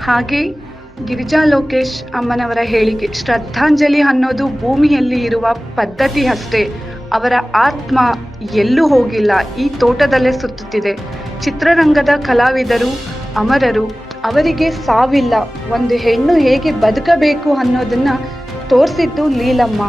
ಹಾಗೆ ಗಿರಿಜಾ ಲೋಕೇಶ್ ಅಮ್ಮನವರ ಹೇಳಿಕೆ, ಶ್ರದ್ಧಾಂಜಲಿ ಅನ್ನೋದು ಭೂಮಿಯಲ್ಲಿ ಇರುವ ಪದ್ಧತಿ ಅಷ್ಟೇ. ಅವರ ಆತ್ಮ ಎಲ್ಲೂ ಹೋಗಿಲ್ಲ, ಈ ತೋಟದಲ್ಲೇ ಸುತ್ತುತ್ತಿದೆ. ಚಿತ್ರರಂಗದ ಕಲಾವಿದರು, ಅಮರರು, ಅವರಿಗೆ ಸಾವಿಲ್ಲ, ಒಂದು ಹೆಣ್ಣು ಹೇಗೆ ಬದುಕಬೇಕು ಅನ್ನೋದನ್ನ ತೋರಿಸಿದ್ದು ಲೀಲಮ್ಮ.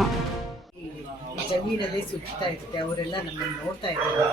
ಜಮೀನಲ್ಲೇ ಸುತ್ತಾ ಇರುತ್ತೆ, ಅವರೆಲ್ಲ ನಮ್ಮನ್ನು ನೋಡ್ತಾ ಇದ್ದಾರೆ.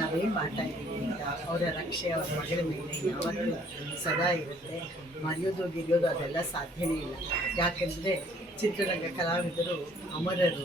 ನಾವೇನು ಮಾಡ್ತಾ ಇದ್ದೀವಿ ಅಂತ ಅವರ ರಕ್ಷೆ, ಅವರ ಮಗಳ ಮೇಲೆ ಯಾವಾಗಲೂ ಸದಾ ಇರುತ್ತೆ. ಮರೆಯೋದು ಗಿರಿಯೋದು ಅದೆಲ್ಲ ಸಾಧ್ಯನೇ ಇಲ್ಲ. ಯಾಕೆಂದರೆ ಚಿತ್ರರಂಗ ಕಲಾವಿದರು ಅಮರರು.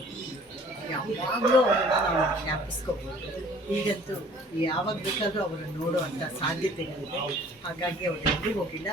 ಯಾವಾಗಲೂ ಅವರನ್ನು ನಾವು ಜ್ಞಾಪಿಸ್ಕೋಬೋದು ಈಗಂತೂ ಯಾವಾಗ ಬೇಕಾದರೂ ಅವರನ್ನು ನೋಡುವಂಥ ಸಾಧ್ಯತೆಗಳಿದೆ ಹಾಗಾಗಿ ಅವರೆಲ್ಲರೂ ಹೋಗಿಲ್ಲ.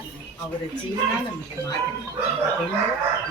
ಅವರ ಜೀವನ ನಮಗೆ ಹೆಣ್ಣು,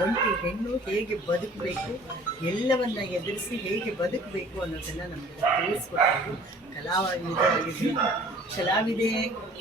ಒಂಟಿ ಹೆಣ್ಣು ಹೇಗೆ ಬದುಕಬೇಕು, ಎಲ್ಲವನ್ನು ಎದುರಿಸಿ ಹೇಗೆ ಬದುಕಬೇಕು ಅನ್ನೋದನ್ನು ನಮಗೆ ತಿಳಿಸ್ಕೊಡ್ತಾರೆ ಕಲಾವಿದೆ ಕಲಾವಿದೆ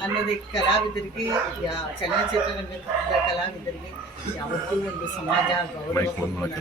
ಅನ್ನೋದಕ್ಕೆ ಕಲಾವಿದರಿಗೆ ಯಾ ಚಲನಚಿತ್ರರಂಗದ ಕಲಾವಿದರಿಗೆ ಯಾವತ್ತೂ ಒಂದು ಸಮಾಜ ಗೌರವ ಇಲ್ಲ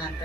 ಅಂತ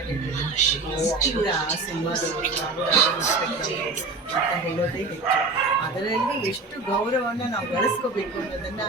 ಅಂತ ಹೇಳೋದೇ ಹೆಚ್ಚು. ಅದರಲ್ಲಿ ಎಷ್ಟು ಗೌರವವನ್ನು ನಾವು ಬಳಸ್ಕೋಬೇಕು ಅನ್ನೋದನ್ನು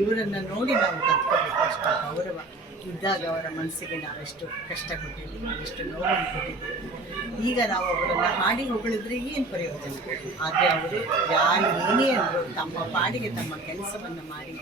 ಇವರನ್ನು ನೋಡಿ ನಾವು ಕಲ್ತ್ಕೋಬೇಕು ಅಷ್ಟು. ಗೌರವ ಇದ್ದಾಗ ಅವರ ಮನಸ್ಸಿಗೆ ನಾವೆಷ್ಟು ಕಷ್ಟ ಕೊಟ್ಟಿದ್ದೀವಿ ಎಷ್ಟು ನೋವನ್ನು ಕೊಟ್ಟಿದ್ದೀವಿ. ಈಗ ನಾವು ಅವರನ್ನು ಹಾಡಿ ಹೊಗಳಿದ್ರೆ ಏನು ಪ್ರಯೋಜನ? ಆದರೆ ಅವರು ಯಾರು ಏನೇ ಅಂದರು ತಮ್ಮ ಪಾಡಿಗೆ ತಮ್ಮ ಕೆಲಸವನ್ನು ಮಾಡಿ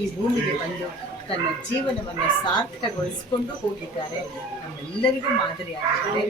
ಈ ಭೂಮಿಗೆ ಬಂದು ತನ್ನ ಜೀವನವನ್ನು ಸಾರ್ಥಕಗೊಳಿಸಿಕೊಂಡು ಹೋಗಿದ್ದಾರೆ. ನಮ್ಮೆಲ್ಲರಿಗೂ ಮಾದರಿಯಾಗಿದ್ದಾರೆ.